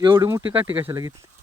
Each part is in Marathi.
एवढी मोठी काठी कशाला घेतली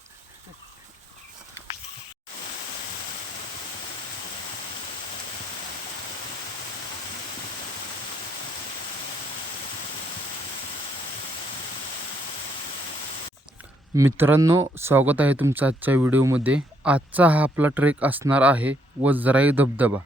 मित्रांनो स्वागत आहे तुमचं आजच्या व्हिडिओमध्ये. आजचा हा आपला ट्रेक असणार आहे वजराई धबधबा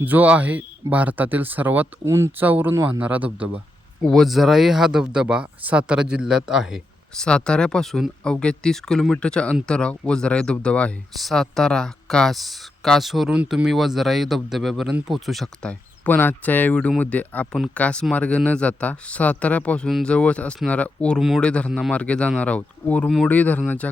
जो आहे भारतातील सर्वात उंचावरून वाहणारा धबधबा. वजराई हा धबधबा सातारा जिल्ह्यात आहे. साताऱ्यापासून अवघ्या तीस किलोमीटरच्या अंतरावर वजराई धबधबा आहे. सातारा कास कासवरून तुम्ही वजराई धबधब्यापर्यंत पोहोचू शकताय. पण आजच्या या व्हिडिओमध्ये आपण कासमार्ग न जाता साताऱ्यापासून जवळ असणाऱ्या उरमोडे धरणामार्गे जाणार आहोत. उरमोडे धरणाच्या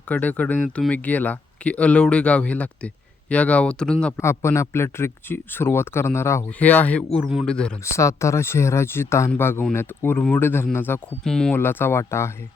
कडेकडेने तुम्ही गेला की अलवडे गाव हे लागते. या गावातूनच आपण आपल्या ट्रेकची सुरुवात करणार आहोत. हे आहे उरमोडे धरण. सातारा शहराची तहान भागवण्यात उरमोडे धरणाचा खूप मोलाचा वाटा आहे.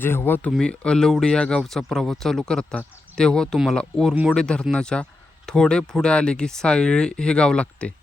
जेव्हा तुम्ही अलवडे या गावचा प्रवास चालू करता तेव्हा तुम्हाला उरमोडे धरणाच्या थोडे पुढे आले की सायळे हे गाव लागते.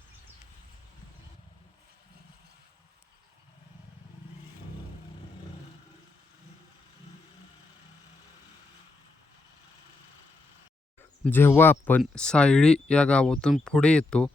जेव्हा आपण सायळी या गावातून पुढे येतो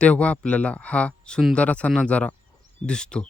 तेव्हा आपल्याला हा सुंदर असा नजारा दिसतो.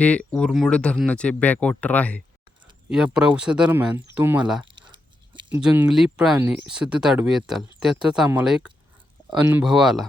हे उरमुडे धरणाचे बॅकवॉटर आहे. या प्रवासादरम्यान तुम्हाला जंगली प्राणी सतत आडवे येतात. त्याचाच आम्हाला एक अनुभव आला.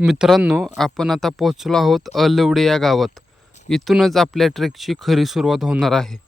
मित्रांनो आपण आता पोहोचलो आहोत अलवडे या गावात. इथूनच आपल्या ट्रेकची खरी सुरुवात होणार आहे.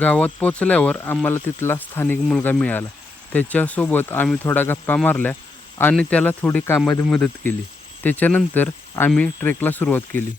गावात पोचल्यावर आम्हाला तिथला स्थानिक मुलगा मिळाला. त्याच्यासोबत आम्ही थोडा गप्पा मारल्या आणि त्याला थोडी कामात मदत केली. त्याच्यानंतर आम्ही ट्रेकला सुरुवात केली.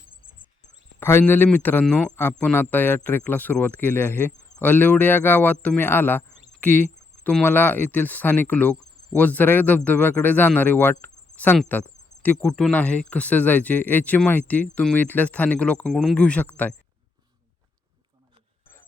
फायनली मित्रांनो आपण आता या ट्रेकला सुरुवात केली आहे. अलेवडे या गावात तुम्ही आला की तुम्हाला येथील स्थानिक लोक वज्राई धबधब्याकडे जाणारी वाट सांगतात. ती कुठून आहे कसं जायचे याची माहिती तुम्ही इथल्या स्थानिक लोकांकडून घेऊ शकताय.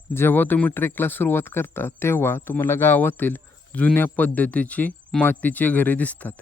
जेव्हा तुम्ही ट्रेकला सुरुवात करता तेव्हा तुम्हाला गावातील जुन्या पद्धतीची मातीची घरे दिसतात.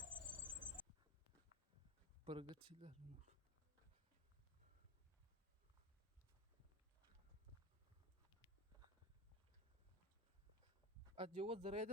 जेव्हा जरा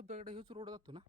रोड जातो ना?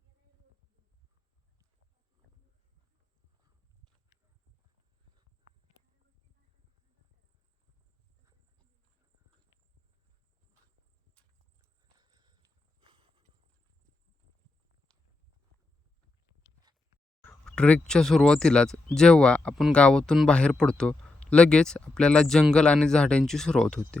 ट्रेकच्या सुरुवातीलाच जेव्हा आपण गावातून बाहेर पडतो लगेच आपल्याला जंगल आणि झाडांची सुरुवात होते.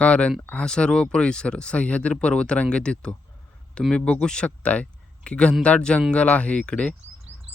कारण हा सर्व परिसर सह्याद्री पर्वतरांगेत येतो. तुम्ही बघूच शकताय की घनदाट जंगल आहे इकडे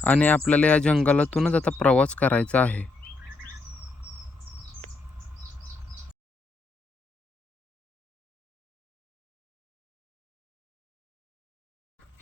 आणि आपल्याला या जंगलातूनच आता प्रवास करायचा आहे.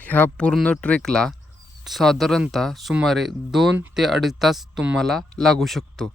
ह्या पूर्ण ट्रेकला साधारणतः सुमारे दोन ते अडीच तास तुम्हाला लागू शकतो.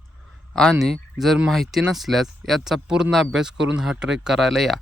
आणि जर माहिती नसल्यास याचा पूर्ण अभ्यास करून हा ट्रेक करायला या.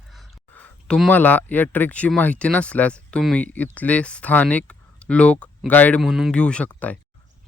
तुम्हाला या ट्रेकची माहिती नसल्यास तुम्ही इथले स्थानिक लोक गाईड म्हणून घेऊ शकताय.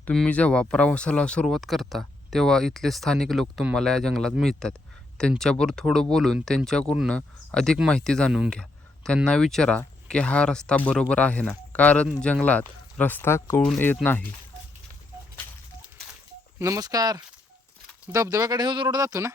तुम्ही जेव्हा प्रवासाला सुरुवात करता तेव्हा इथले स्थानिक लोक तुम्हाला या जंगलात मिळतात. त्यांच्याबरोबर थोडं बोलून त्यांच्याकडून अधिक माहिती जाणून घ्या. त्यांना विचारा की हा रस्ता बरोबर आहे ना? कारण जंगलात रस्ता कळून येत नाही. नमस्कार. धबधब्याकडे हे रोड जातो ना?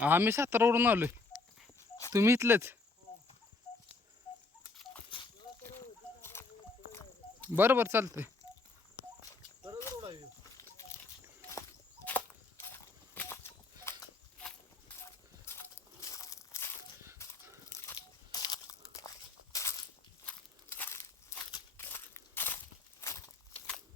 आम्ही सातारावरून आलोय. तुम्ही इथलंच? बरं बरं चालतंय.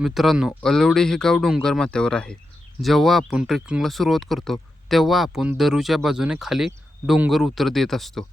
मित्रांनो अलवडी हे गाव डोंगर माथ्यावर आहे. जेव्हा आपण ट्रेकिंगला सुरुवात करतो तेव्हा आपण दरूच्या बाजूने खाली डोंगर उतर देत असतो.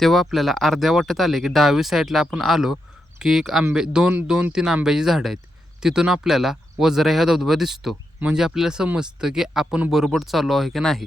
तेव्हा आपल्याला अर्ध्या वाटत आले की डावी साईडला आपण आलो की एक आंबे दोन दोन तीन आंब्याची झाडं आहेत. तिथून आपल्याला वजरा ह्या धबधबा दिसतो. म्हणजे आपल्याला समजतं की आपण बरोबर चालू आहे की नाही.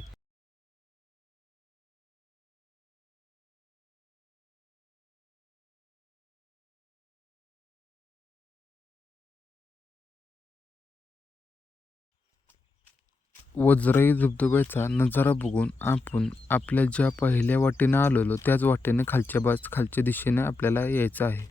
वजराई धबधब्याचा नजारा बघून आपण आपल्या ज्या पहिल्या वाटेनं आलेलो त्याच वाटेनं खालच्या बाज खालच्या दिशेनं आपल्याला यायचं आहे.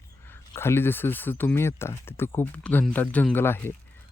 खाली जसं जसं तुम्ही येता तिथं खूप घनदाट जंगल आहे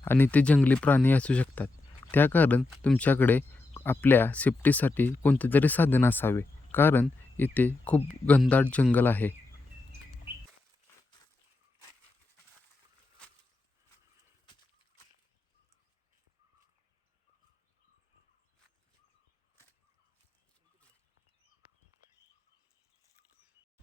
आणि ते जंगली प्राणी असू शकतात. त्या कारण तुमच्याकडे आपल्या सेफ्टीसाठी कोणते तरी साधन असावे. कारण इथे खूप घनदाट जंगल आहे.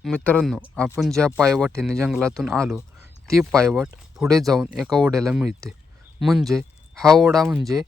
मित्रांनो आपण ज्या पायवाटेने जंगलातून आलो ती पायवाट पुढे जाऊन एका ओढ्याला मिळते. म्हणजे हा ओढा म्हणजे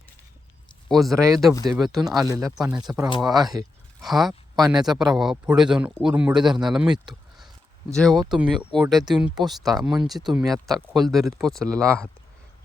ओझराई धबधब्यातून आलेला पाण्याचा प्रवाह आहे. हा पाण्याचा प्रवाह पुढे जाऊन उरमुडे धरणाला मिळतो. जेव्हा तुम्ही ओढ्यात येऊन पोचता म्हणजे तुम्ही आत्ता खोल दरीत पोचलेला आहात.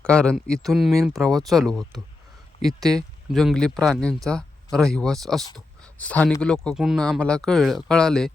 कारण इथून मेन प्रवाह चालू होतो. इथे जंगली प्राण्यांचा रहिवास असतो. स्थानिक लोकांकडून आम्हाला कळ कळाले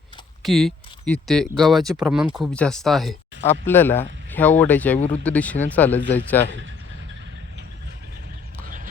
की इथे गव्हाचे प्रमाण खूप जास्त आहे. आपल्याला ह्या ओढ्याच्या विरुद्ध दिशेने चालत जायचे आहे.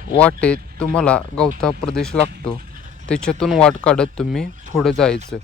वाटेत तुम्हाला गवता प्रदेश लागतो. त्याच्यातून वाट काढत तुम्ही पुढे जायचं.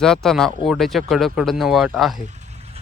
जाताना ओढ्याच्या कडकडनं वाट आहे.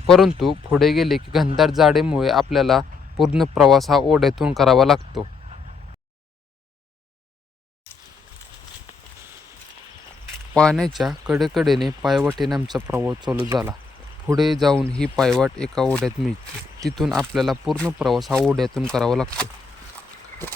परंतु पुढे गेले की घनदार जाडेमुळे आपल्याला पूर्ण प्रवास हा ओढ्यातून करावा लागतो. पाण्याच्या कडेकडेने पायवाटेने आमचा प्रवास चालू झाला. पुढे जाऊन ही पायवाट एका ओढ्यात मिळते. तिथून आपल्याला पूर्ण प्रवास हा ओढ्यातून करावा लागतो.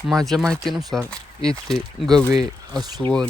माझ्या माहितीनुसार येथे गवे अस्वल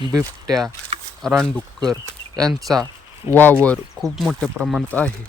बिबट्या रानडुक्कर यांचा वावर खूप मोठ्या प्रमाणात आहे.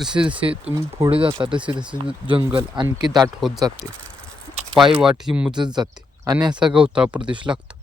जसे जसे तुम्ही पुढे जाता तसे तसे जंगल आणखी दाट होत जाते. पायवाट ही मुजत जाते आणि असा गवताळ प्रदेश लागतो.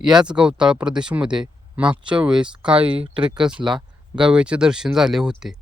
याच गवताळ प्रदेशामध्ये मागच्या वेळेस काळी ट्रेकर्सला गव्याचे दर्शन झाले होते.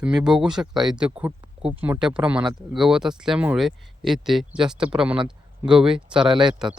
तुम्ही बघू शकता इथे खूप खूप मोठ्या प्रमाणात गवत असल्यामुळे येथे जास्त प्रमाणात गवे चरायला येतात.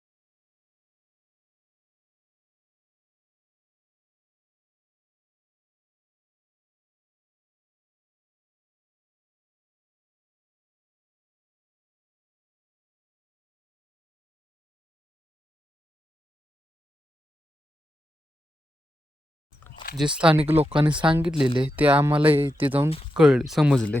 जे स्थानिक लोकांनी सांगितलेले ते आम्हाला इथे जाऊन कळले समजले.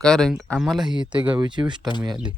कारण आम्हालाही इथे गव्याची विष्ठा मिळाली.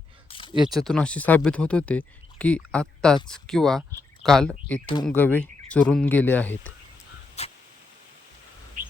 याच्यातून असे साबित होत होते की आत्ताच किंवा काल इथून गवे चोरून गेले आहेत.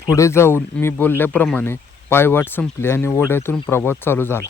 पुढे जाऊन मी बोलल्याप्रमाणे पायवाट संपली आणि ओढ्यातून प्रवास चालू झाला.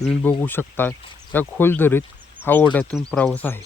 तुम्ही बघू शकता या खोल दरीत हा ओढ्यातून प्रवास आहे.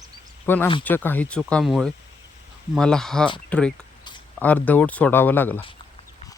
पण आमच्या काही चुकामुळे मला हा ट्रेक अर्धवट सोडावा लागला.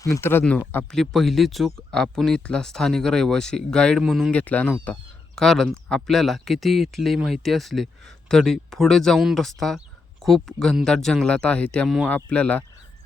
मित्रांनो आपली पहिली चूक आपण इथला स्थानिक रहिवासी गाईड म्हणून घेतला नव्हता. कारण आपल्याला किती इथली माहिती असली तरी पुढे जाऊन रस्ता खूप घनदाट जंगलात आहे. त्यामुळं आपल्याला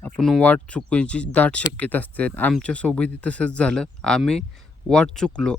आपण वाट चुकण्याची दाट शक्यता असते. आमच्यासोबतही तसंच झालं. आम्ही वाट चुकलो.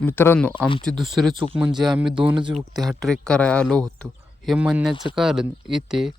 मित्रांनो आमची दुसरी चूक म्हणजे आम्ही दोनच व्यक्ती हा ट्रेक करायला आलो होतो. हे म्हणण्याचं कारण इथे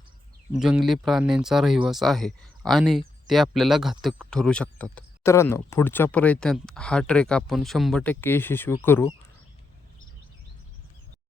जंगली प्राण्यांचा रहिवास आहे आणि ते आपल्याला घातक ठरू शकतात. मित्रांनो पुढच्या प्रयत्नात हा ट्रेक आपण शंभर टक्के यशस्वी करू.